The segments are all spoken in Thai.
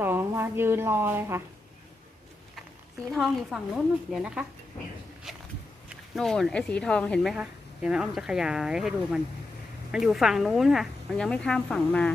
สองมายืนรอเลยค่ะ สีทองอยู่ฝั่งนู้น เดี๋ยวนะคะ โน่นไอ้สีทองเห็นไหมคะ เดี๋ยวแม่อ้อมจะขยายให้ดูมัน มันอยู่ฝั่งนู้นค่ะ มันยังไม่ข้ามฝั่งมา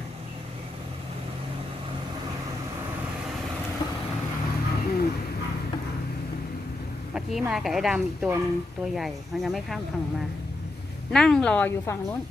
อืมเมื่อกี้มากับไอ้ดำอีกตัวหนึ่งตัวใหญ่ มันยังไม่ข้ามฝั่งมา นั่งรออยู่ฝั่งนู้น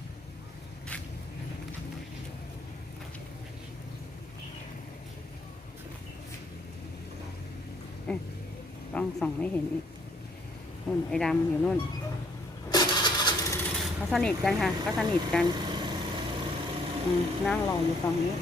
องส่องไม่เห็นอีกนู่นไอ้ดำอยู่นู่นเขาสนิทกันค่ะ ก็สนิทกันอนั่งรออยู่ฝั่งนี้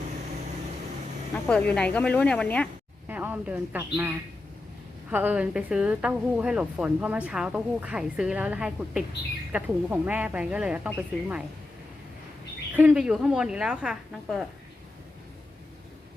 นักเปิดอยู่ไหนก็ไม่รู้เนี่ยวันเนี้ยแม่อ้อมเดินกลับมาเผอิญไปซื้อเต้าหู้ให้หลบฝนเพราะเมื่อเช้าเต้าหู้ไข่ซื้อแล้วแล้วให้ติดกระถุงของแม่ไปก็เลยต้องไปซื้อใหม่ ขึ้นไปอยู่ข้างบนอีกแล้วค่ะนางเปิด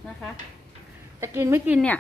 นะคะ จะกินไม่กินเนี่ย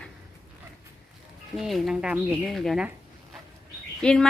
นี่นางดำอยู่นี่เดี๋ยวนะ กินไหม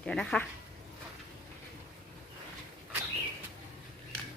เดี๋ยวนะคะ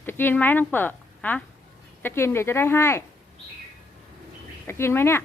จะกินไหมนางเปิดฮะ จะกินเดี๋ยวจะได้ให้ จะกินไหมเนี่ย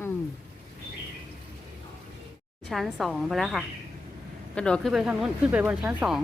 อืม ชั้นสองไปแล้วค่ะ กระโดดขึ้นไปทางนู้นขึ้นไปบนชั้นสอง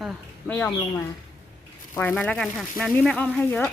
ออไม่ยอมลงมา ปล่อยมันแล้วกันค่ะแมวนี้แม่อ้อมให้เยอะ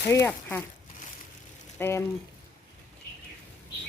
เทียบค่ะ ต็ม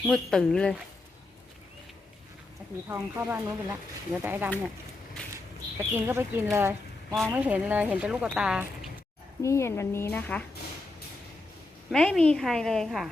มืดตื่อเลยไอ้สีทองเข้าบ้านนู้นไปล้วเดี๋ยวแต่ไอ้ดำเนี่ยจะกินก็ไปกินเลย มองไม่เห็นเลยเห็นแต่ลูกตา นี่เย็นวันนี้นะคะ ไม่มีใครเลยค่ะ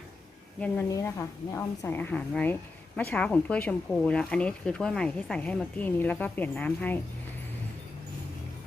เย็นวันนี้นะคะแม่อ้อมใส่อาหารไว้เมื่อเช้าของถ้วยชมพูแล้ว อันนี้คือถ้วยใหม่ที่ใส่ให้เมื่อกี้นี้แล้วก็เปลี่ยนน้ำให้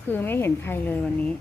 คือไม่เห็นใครเลยวันนี้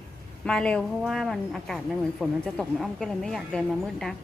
มาเร็วเพราะว่ามันอากาศมันเหมือนฝนมันจะตกแม่อ้อมก็เลยไม่อยากเดินมามืดนัก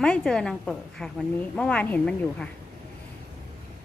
ไม่เจอนางเปิดค่ะ วันนี้เมื่อวานเห็นมันอยู่ค่ะ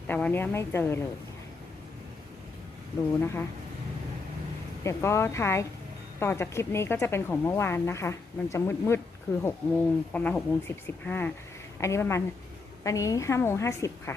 แต่วันนี้ไม่เจอเลย ดูนะคะ เดี๋ยวก็ท้ายต่อจากคลิปนี้ก็จะเป็นของเมื่อวานนะคะ มันจะมืดมืดๆคือหกโมงประมาณหกโมงสิบสิบห้าอันนี้ประมาณตอนนี้ห้าโมงห้าสิบค่ะ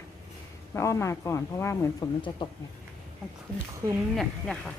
แม่อ้อมมาก่อนเพราะว่าเหมือนฝนมันจะตกเนี่ยมันคึมคึมๆเนี่ยเนี่ยค่ะ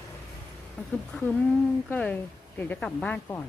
มันคึมคึมๆก็เลยเดี๋ยวจะกลับบ้านก่อน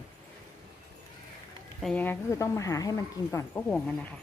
แต่ยังไงก็คือต้องมาหาให้มันกินก่อนก็ห่วงมันนะคะ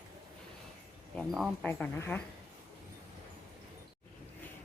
เดี๋ยวแม่อ้อมไปก่อนนะคะ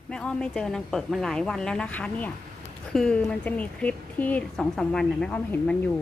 แม่อ้อมไม่เจอนางเปิดมาหลายวันแล้วนะคะ เนี่ย คือมันจะมีคลิปที่สองสามวันนะแม่อ้อมเห็นมันอยู่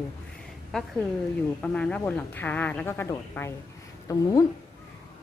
ก็คืออยู่ประมาณว่าบนหลังคาแล้วก็กระโดดไป ตรงนู้น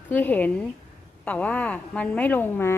คือเห็นแต่ว่ามันไม่ลงมา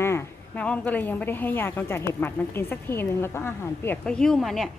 แม่อ้อมก็เลยยังไม่ได้ให้ยากำจัดเห็บหมัดมันกินสักทีหนึ่งแล้วก็อาหารเปียกก็หิ้วมาเนี่ย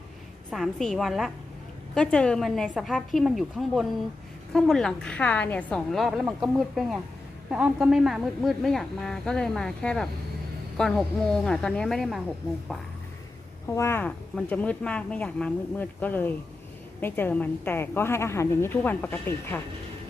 สามสี่วันละ ก็เจอมันในสภาพที่มันอยู่ข้างบนข้างบนหลังคาเนี่ยสองรอบแล้วมันก็มืดด้วยไงแม่อ้อมก็ไม่มามืดมืดไม่อยากมาก็เลยมาแค่แบบก่อนหกโมงอะ ตอนนี้ไม่ได้มาหกโมงกว่า เพราะว่ามันจะมืดมากไม่อยากมามืดมืดก็เลย ไม่เจอมันแต่ก็ให้อาหารอย่างนี้ทุกวันปกติค่ะ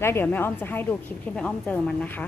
แล้วเดี๋ยวแม่อ้อมจะให้ดูคลิปที่แม่อ้อมเจอมันนะคะ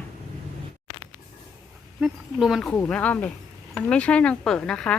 ไม่ดูมันขู่แม่อ้อมเลยมันไม่ใช่นางเปิดนะคะ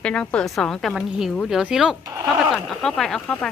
เป็นนางเปิดสองแต่มันหิว เดี๋ยวสิลูกเข้าไปก่อนเอาเข้าไปเอาเข้าไป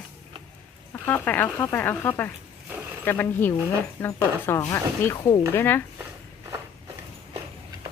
เอาเข้าไปเอาเข้าไปเอาเข้าไป แต่มันหิวไงนางเปิดสองอะมีขู่ด้วยนะ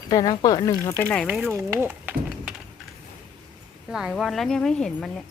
แต่นางเปิดหนึ่งอะไปไหนไม่รู้ หลายวันแล้วเนี่ยไม่เห็นมันเนี่ย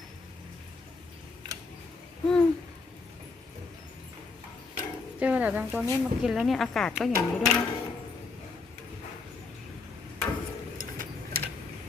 เจอแต่ตรงตัวนี้มากินแล้วเนี่ยอากาศก็อย่างนี้ด้วยนะ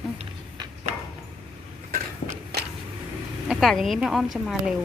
อืมอากาศอย่างนี้แม่อ้อมจะมาเร็ว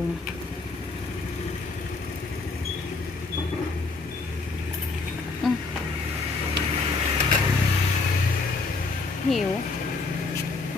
หิว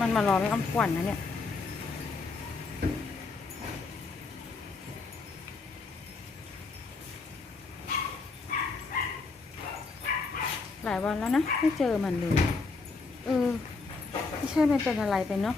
มันมารอไม่อ้อมกวนนะเนี่ย หลายวันแล้วนะ ไม่เจอมันเลย เออ ไม่ใช่มันเป็นอะไรไปเนาะ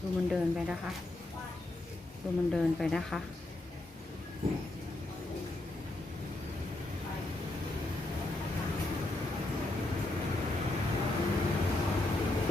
ดูมันเดินไปนะคะ ดูมันเดินไปนะคะ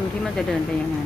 ูที่มันจะเดินไปยังไง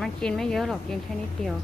มันกินไม่เยอะหรอกกินแค่นิดเดียว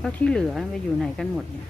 ก็ที่เหลือไปอยู่ไหนกันหมดเนี่ย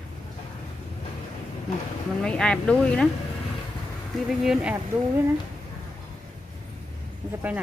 มันไม่แอบดูอีกนะ มีไปยืนแอบดูด้วยนะ มันจะไปไหน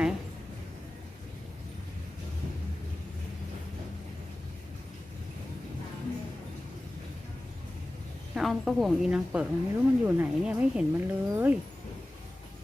น้าออมก็ห่วงอีนางเปิดไม่รู้มันอยู่ไหนเนี่ยไม่เห็นมันเลย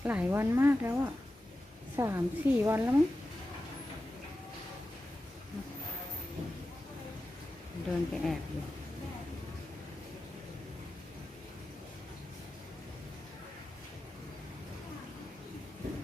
หลายวันมากแล้วอะสามสี่วันแล้วมั้งเดินไปแอบอยู่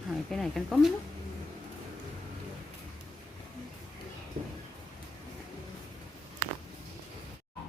หายไปไหนกันก็ไม่รู้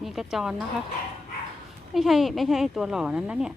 นี่กระจรนะคะ ไม่ใช่ไม่ใช่ตัวหล่อนั้นนะเนี่ย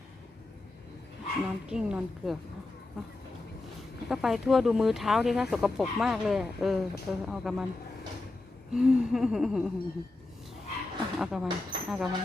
นอนกิ้งนอนเกือก ก็ไปทั่วดูมือเท้าดิคะสกปรกมากเลย เออเออเอากับมันเอากับมันเอากับมัน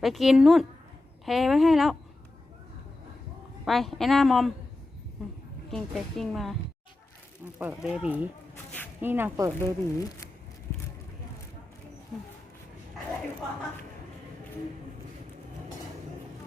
ไปกินนู่น เทไว้ให้แล้ว ไป ไอ้หน้ามอม กิ้งไปกิ้งมา เปิดเบบีนี่นางเปิดเบบี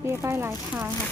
เรียไปหลายทางค่ะ